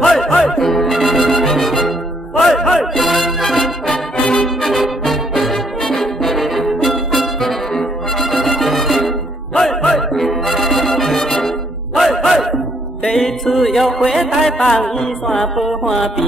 嘿嘿，嘿嘿。第一次约会在放衣山宝花边，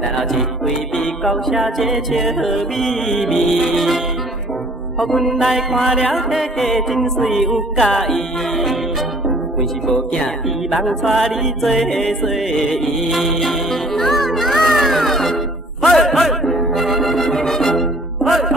来了一位美国小姐笑咪咪，予阮来看了，体格真水有介意，阮是无惊，希望带你做随意。嘿嘿，嘿嘿。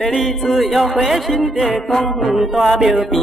第二次约会，新地公园大庙边。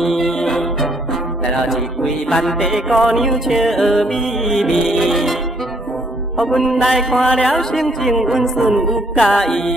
来了一位万地姑娘笑眯眯，予阮来看了，心情温顺有介意。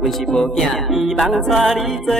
阮是无惊，希望带你做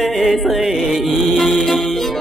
随意。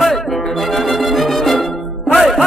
嘿嘿，嘿嘿。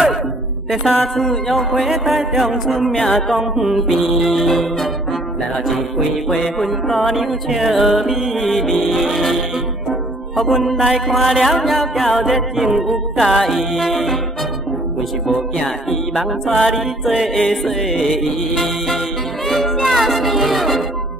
第三次约会在中村名公园。来了一位未婚姑娘笑眯眯，予阮来看了，要叫热情有介意。阮是无惊，希望带你做随意。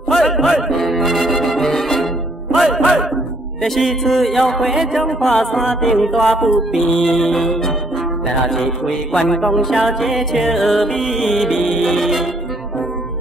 嘿嘿，嘿嘿。第四次约会，中华山顶大不平，来了一位关公小姐笑眯眯。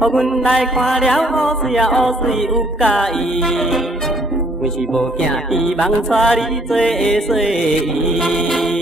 予阮来看了，乌水啊乌水有介意，阮是无惊，希望带你做随意。阿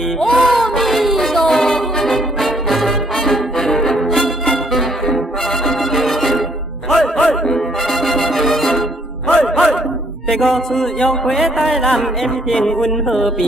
第五次约会在南延平运河边，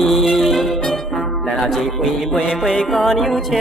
来了一位玫瑰姑娘笑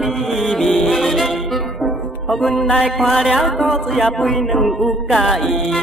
眯眯。予阮来看了，古水也肥卵有介意，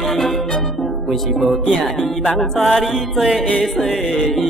阮是无惊，希望娶你做随意。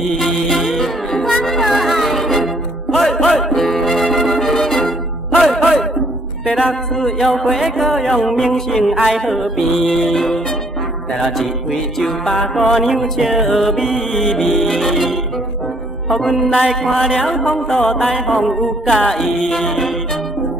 我可爱。嘿嘿，嘿嘿。第六次约会，高雄明星爱河边，来了一位酒吧姑娘笑眯眯，予阮来看了，风度大方有介意。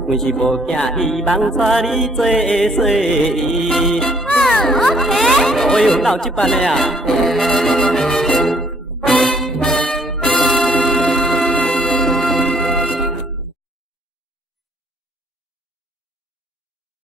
阮是无惊，希望娶你做生意。嗯，OK。哎呦，闹这般的啊！